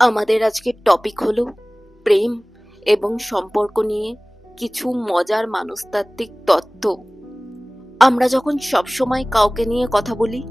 আমাদের আজকের টপিক হলো প্রেম এবং সম্পর্ক নিয়ে কিছু মজার মানসতাত্ত্বিক তত্ত্ব। আমরা যখন সবসময় কাউকে নিয়ে কথা বলি,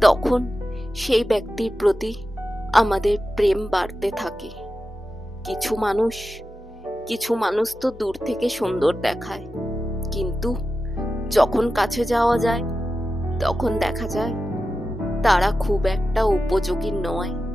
তখন সেই ব্যক্তির প্রতি আমাদের প্রেম বাড়তে থাকে। কিছু মানুষ কিছু মানুষ তো দূর থেকে সুন্দর দেখায়, কিন্তু যখন কাছে যাওয়া যায়, তখন দেখা যায় তারা খুব একটা উপযোগী নয়।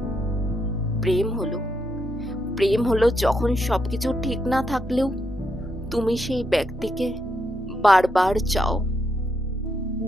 প্রেম হলো। প্রেম হলো যখন সবকিছু ঠিক না থাকলেও তুমি সেই ব্যক্তিকে বারবার চাও।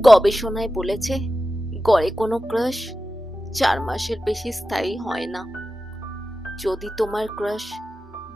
গবেষণায় বলেছে, গড়ে কোনো ক্রাশ চার মাসের বেশি স্থায়ী হয় না। যদি তোমার ক্রাশ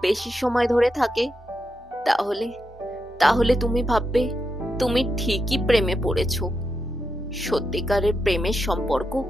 বেশি সময় ধরে থাকে, তাহলে তাহলে তুমি ভাববে, তুমি ঠিকই প্রেমে পড়েছ। সত্যিকারের প্রেমের সম্পর্ক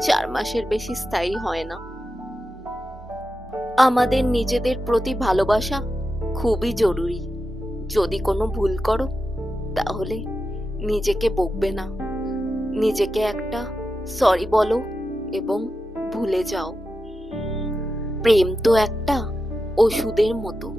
চার মাসের বেশি স্থায়ী হয় না। আমাদের নিজেদের প্রতি ভালোবাসা খুবই জরুরি। যদি কোনো ভুল করো, তাহলে নিজেকে বকবে না। নিজেকে একটা সরি বলো এবং ভুলে যাও। প্রেম তো একটা ওষুধের মতো।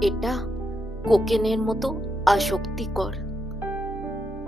এটা কোকেনের মতো আসক্তিকর।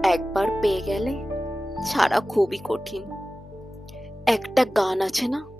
একবার পেয়ে গেলে ছাড়া খুবই কঠিন। একটা গান আছে না?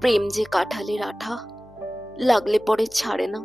প্রেম যে কাঁঠালের আঠা, লাগলে পরে ছাড়ে না।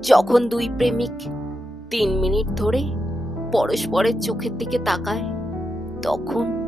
যখন দুই প্রেমিক তিন মিনিট ধরে পরস্পরের চোখের দিকে তাকায়, তখন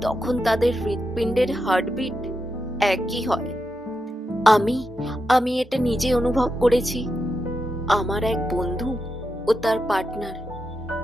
তখন তাদের হৃৎপিণ্ডের হার্টবিট একই হয়। আমি আমি এটা নিজে অনুভব করেছি। আমার এক বন্ধু ও তার পার্টনার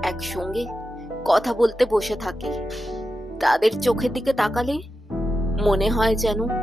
একসঙ্গে কথা বলতে বসে থাকে। তাদের চোখের দিকে তাকালে মনে হয় যেন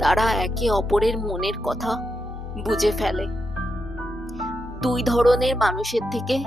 তারা একে অপরের মনের কথা বুঝে ফেলে। দুই ধরনের মানুষের থেকে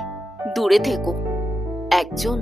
দূরে থেকো। একজন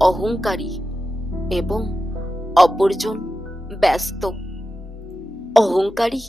অহংকারী এবং অপরজন ব্যস্ত। অহংকারী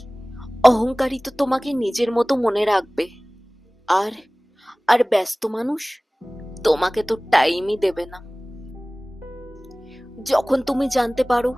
অহংকারী তো তোমাকে নিজের মতো মনে রাখবে। আর আর ব্যস্ত মানুষ তোমাকে তো টাইমই দেবে না। যখন তুমি জানতে পারো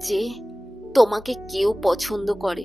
যে তোমাকে কেউ পছন্দ করে।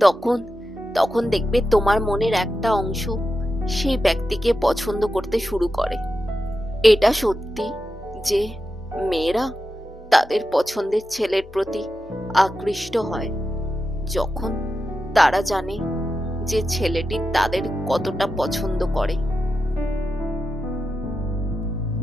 তখন তখন দেখবে তোমার মনের একটা অংশ সেই ব্যক্তিকে পছন্দ করতে শুরু করে। এটা সত্যি যে মেয়েরা তাদের পছন্দের ছেলের প্রতি আকৃষ্ট হয়। যখন তারা জানে যে ছেলেটি তাদের কতটা পছন্দ করে।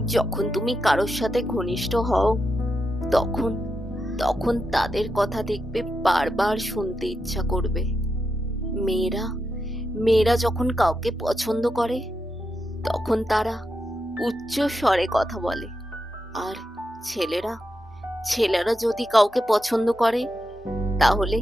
যখন তুমি কারোর সাথে ঘনিষ্ঠ হও, তখন তখন তাদের কথা দেখবে, বারবার শুনতে ইচ্ছা করবে। মেয়েরা মেয়েরা যখন কাউকে পছন্দ করে, তখন তারা উচ্চ স্বরে কথা বলে। আর ছেলেরা ছেলেরা যদি কাউকে পছন্দ করে, তাহলে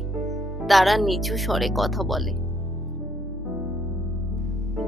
তারা নিচু স্বরে কথা বলে।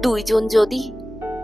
দুইজন যদি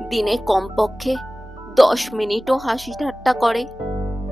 দিনে কমপক্ষে দশ মিনিটও হাসি ঠাট্টা করে,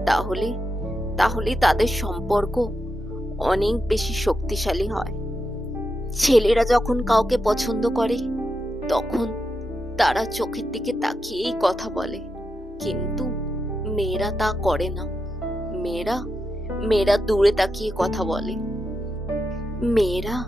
তাহলে তাহলে তাদের সম্পর্ক অনেক বেশি শক্তিশালী হয়। ছেলেরা যখন কাউকে পছন্দ করে, তখন তারা চোখের দিকে তাকিয়েই কথা বলে। কিন্তু মেয়েরা তা করে না। মেয়েরা মেয়েরা দূরে তাকিয়ে কথা বলে। মেয়েরা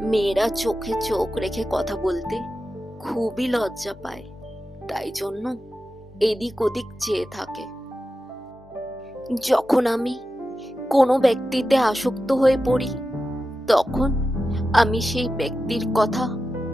মেয়েরা চোখে চোখ রেখে কথা বলতে খুবই লজ্জা পায়। তাই জন্য এদিক ওদিক চেয়ে থাকে। যখন আমি কোনো ব্যক্তিতে আসক্ত হয়ে পড়ি, তখন আমি সেই ব্যক্তির কথা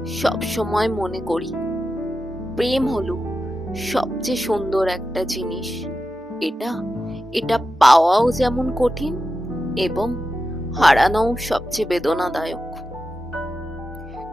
সব সময় মনে করি। প্রেম হলো সবচেয়ে সুন্দর একটা জিনিস। এটা এটা পাওয়াও যেমন কঠিন এবং হারানোও সবচেয়ে বেদনাদায়ক।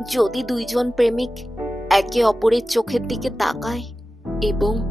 যদি দুইজন প্রেমিক একে অপরের চোখের দিকে তাকায় এবং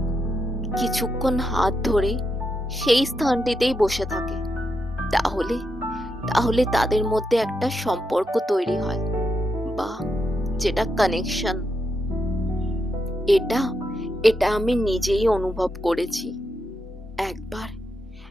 কিছুক্ষণ হাত ধরে সেই স্থানটিতেই বসে থাকে। তাহলে তাহলে তাদের মধ্যে একটা সম্পর্ক তৈরি হয়। বা যেটা কানেকশন এটা এটা আমি নিজেই অনুভব করেছি। একবার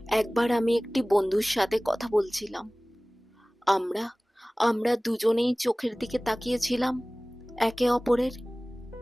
একবার আমি একটি বন্ধুর সাথে কথা বলছিলাম। আমরা আমরা দুজনেই চোখের দিকে তাকিয়েছিলাম, একে অপরের।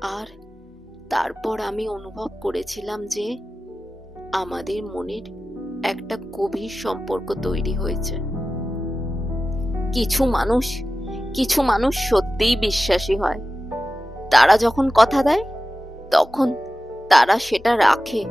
আর তারপর আমি অনুভব করেছিলাম যে আমাদের মনের একটা গভীর সম্পর্ক তৈরি হয়েছে। কিছু মানুষ কিছু মানুষ সত্যিই বিশ্বাসী হয়। তারা যখন কথা দেয়, তখন তারা সেটা রাখে।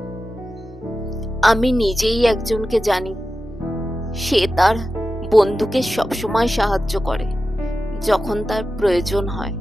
আমি নিজেই একজনকে জানি, সে তার বন্ধুকে সবসময় সাহায্য করে, যখন তার প্রয়োজন হয়।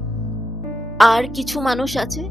আর কিছু মানুষ আছে,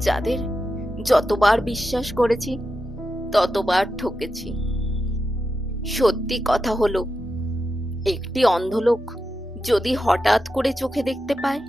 যাদের যতবার বিশ্বাস করেছি ততবার ঠকেছি। সত্যি কথা হলো, একটি অন্ধলোক যদি হঠাৎ করে চোখে দেখতে পায়,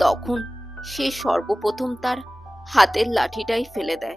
তখন সে সর্বপ্রথম তার হাতের লাঠিটাই ফেলে দেয়।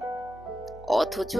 অথচ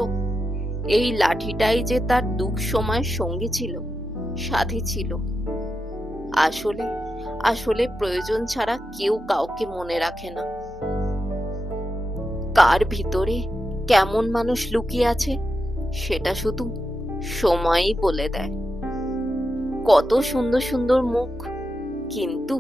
এই লাঠিটাই যে তার দুঃখ সময় সঙ্গী ছিল, সাথী ছিল। আসলে আসলে প্রয়োজন ছাড়া কেউ কাউকে মনে রাখে না। কার ভিতরে কেমন মানুষ লুকিয়ে আছে, সেটা শুধু সময়ই বলে দেয়। কত সুন্দর সুন্দর মুখ, কিন্তু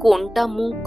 কোনটা মুখ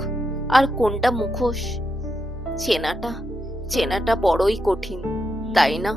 আর কোনটা মুখোশ? চেনাটা চেনাটা বড়ই কঠিন, তাই না?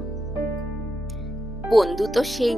বন্ধু তো সেই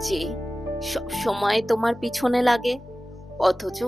যে সবসময় তোমার পিছনে লাগে, অথচ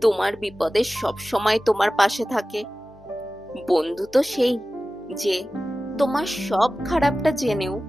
তোমার বিপদে সবসময় তোমার পাশে থাকে। বন্ধু তো সেই যে তোমার সব খারাপটা জেনেও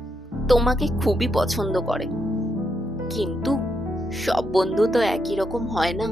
তোমাকে খুবই পছন্দ করে। কিন্তু সব বন্ধু তো একই রকম হয় না,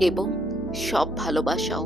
এবং সব ভালোবাসাও।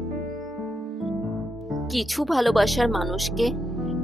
কিছু ভালোবাসার মানুষকে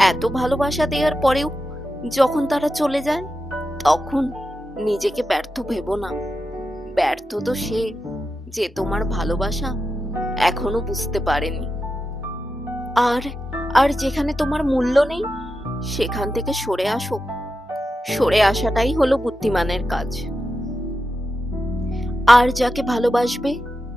এত ভালোবাসা দেওয়ার পরেও যখন তারা চলে যায়, তখন নিজেকে ব্যর্থ ভেব না। ব্যর্থ তো সে যে তোমার ভালোবাসা এখনও বুঝতে পারেনি। আর আর যেখানে তোমার মূল্য নেই, সেখান থেকে সরে আসো। সরে আসাটাই হলো বুদ্ধিমানের কাজ। আর যাকে ভালোবাসবে,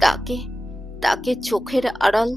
তাকে তাকে চোখের আড়াল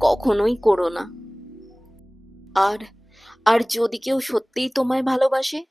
কখনোই করো না। আর আর যদি কেউ সত্যিই তোমায় ভালোবাসে,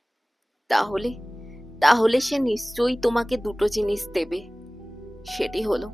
তাহলে তাহলে সে নিশ্চয়ই তোমাকে দুটো জিনিস দেবে। সেটি হলো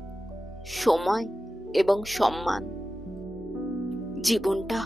সময় এবং সম্মান। জীবনটা।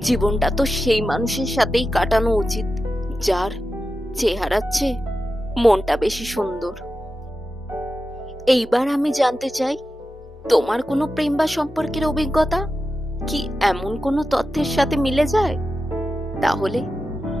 জীবনটা তো সেই মানুষের সাথেই কাটানো উচিত, যার চেহারার চেয়ে মনটা বেশি সুন্দর। এইবার আমি জানতে চাই, তোমার কোনো প্রেম বা সম্পর্কের অভিজ্ঞতা? কি এমন কোনো তথ্যের সাথে মিলে যায়? তাহলে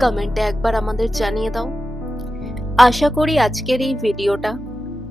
কমেন্টে একবার আমাদের জানিয়ে দাও। আশা করি আজকের এই ভিডিওটা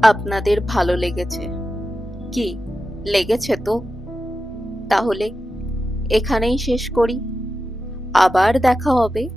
আপনাদের ভালো লেগেছে। কি, লেগেছে তো? তাহলে এখানেই শেষ করি। আবার দেখা হবে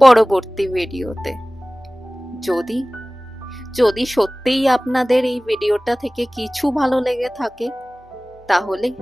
পরবর্তী ভিডিওতে। যদি যদি সত্যিই আপনাদের এই ভিডিওটা থেকে কিছু ভালো লেগে থাকে, তাহলে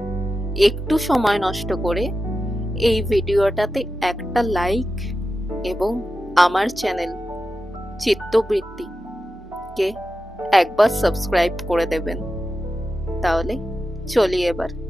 একটু সময় নষ্ট করে এই ভিডিওটাতে একটা লাইক এবং আমার চ্যানেল চিত্তবৃত্তি কে একবার সাবস্ক্রাইব করে দেবেন। তাহলে চলি এবার।